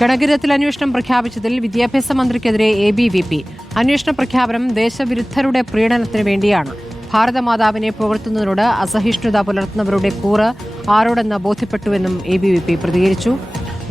ഗണഗിരത്തിൽ അന്വേഷണം പ്രഖ്യാപിച്ചതിൽ വിദ്യാഭ്യാസ മന്ത്രിക്കെതിരെ എ ബി വി പി അന്വേഷണ പ്രഖ്യാപനം ദേശവിരുദ്ധരുടെ പ്രീണനത്തിന് വേണ്ടിയാണ്. ഭാരതമാതാവിനെ പുകഴ്ത്തുന്നതിനോട് അസഹിഷ്ണുത പുലർത്തുന്നവരുടെ കൂറ് ആരോടെന്ന് ബോധ്യപ്പെട്ടുവെന്നും എ ബി വി പി പ്രതികരിച്ചു.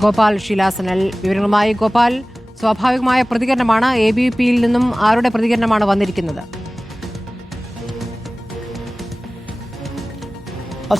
ഗോപാൽ ഷീലാസനൽ വിവരങ്ങളുമായി ഗോപാൽ. സ്വാഭാവികമായ പ്രതികരണമാണ് എ ബി വി പിയിൽ നിന്നും ആരുടെ പ്രതികരണമാണ് വന്നിരിക്കുന്നത്?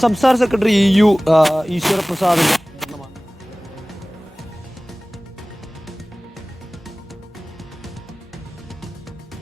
സംസ്ഥാന സെക്രട്ടറി ഇ യു ആ,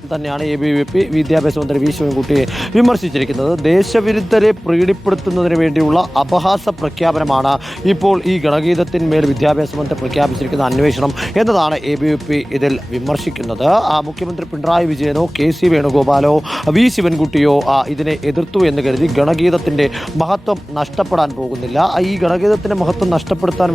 തന്നെയാണ് എ ബി വി പി വിദ്യാഭ്യാസ മന്ത്രി വി ശിവൻകുട്ടിയെ വിമർശിച്ചിരിക്കുന്നത്. ദേശവിരുദ്ധരെ പ്രീണിപ്പെടുത്തുന്നതിന് വേണ്ടിയുള്ള അപഹാസ പ്രഖ്യാപനമാണ് ഇപ്പോൾ ഈ ഗണഗീതത്തിന്മേൽ വിദ്യാഭ്യാസ മന്ത്രി പ്രഖ്യാപിച്ചിരിക്കുന്ന അന്വേഷണം എന്നതാണ് എ ബി വി പി ഇതിൽ വിമർശിക്കുന്നത്. മുഖ്യമന്ത്രി പിണറായി വിജയനോ കെ സി വേണുഗോപാലോ വി ശിവൻകുട്ടിയോ ഇതിനെ എതിർത്തു എന്ന് കരുതി ഗണഗീതത്തിന്റെ മഹത്വം നഷ്ടപ്പെടാൻ പോകുന്നില്ല. ഈ ഗണഗീതത്തിന്റെ മഹത്വം നഷ്ടപ്പെടുത്താൻ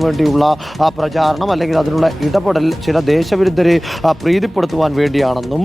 വേണ്ടിയുള്ള പ്രചാരണം അല്ലെങ്കിൽ അതിനുള്ള ഇടപെടൽ ചില ദേശവിരുദ്ധരെ പ്രീതിപ്പെടുത്തുവാൻ വേണ്ടിയാണെന്നും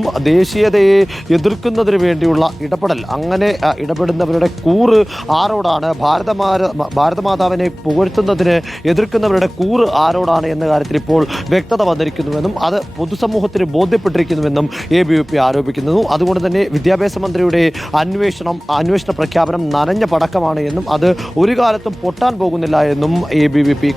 ദേശീയതയെ എതിർക്കുന്നതിന് വേണ്ടിയുള്ള ഇടപെടൽ. അങ്ങനെ ഇടപെടുന്നവരുടെ കൂറ് ആരോടാണ്? ഭാരതമാര ഭാരതമാതാവിനെ പുകഴ്ത്തുന്നതിന് എതിർക്കുന്നവരുടെ കൂറ് ആരോടാണ് എന്ന കാര്യത്തിൽ ഇപ്പോൾ വ്യക്തത വന്നിരിക്കുന്നുവെന്നും അത് പൊതുസമൂഹത്തിന് ബോധ്യപ്പെട്ടിരിക്കുന്നുവെന്നും എ ബി വി പി ആരോപിക്കുന്നു. അതുകൊണ്ട് തന്നെ വിദ്യാഭ്യാസ മന്ത്രിയുടെ അന്വേഷണം അന്വേഷണ പ്രഖ്യാപനം നനഞ്ഞ പടക്കമാണ് എന്നും അത് ഒരു കാലത്തും പൊട്ടാൻ പോകുന്നില്ല എന്നും എ ബി വി പി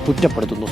കുറ്റപ്പെടുത്തുന്നു.